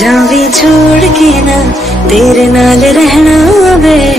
जावे छोड़ के ना, तेरे नाल रहना वे।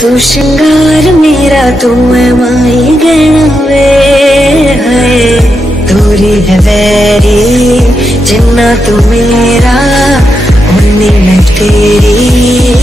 तू शिंगार मेरा, तू है माई गहना वे। है तोरी है बैरी, जिन्ना तू मेरा, उन्नी मैं तेरी।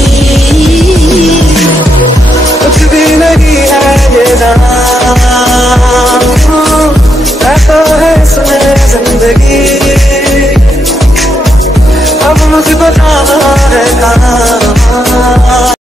तुझ भी लगी है जदा अब मुझको